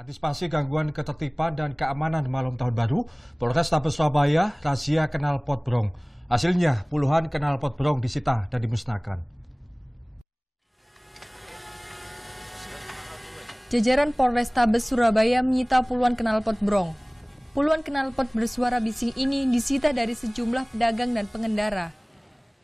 Antisipasi gangguan ketertiban dan keamanan malam tahun baru, Polrestabes Surabaya razia kenal pot brong. Hasilnya, puluhan kenal pot brong disita dan dimusnahkan. Jajaran Polrestabes Surabaya menyita puluhan kenal pot brong. Puluhan kenal pot bersuara bising ini disita dari sejumlah pedagang dan pengendara.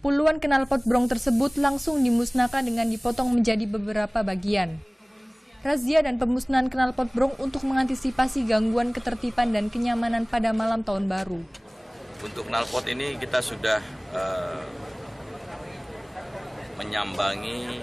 Puluhan kenal pot brong tersebut langsung dimusnahkan dengan dipotong menjadi beberapa bagian razia dan pemusnahan knalpot brong untuk mengantisipasi gangguan ketertiban dan kenyamanan pada malam tahun baru. Untuk knalpot ini kita sudah uh, menyambangi,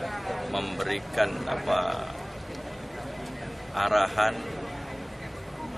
memberikan apa arahan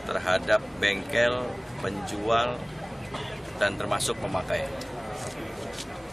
terhadap bengkel, penjual, dan termasuk pemakai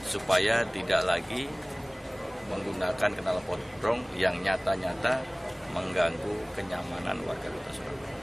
supaya tidak lagi menggunakan knalpot brong yang nyata-nyata mengganggu kenyamanan warga kota Surabaya.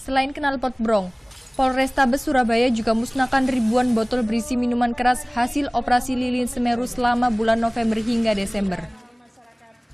Selain kenal pot brong, Polrestabes Surabaya juga musnahkan ribuan botol berisi minuman keras hasil operasi lilin Semeru selama bulan November hingga Desember.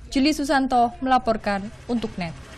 Juli Susanto melaporkan untuk NET.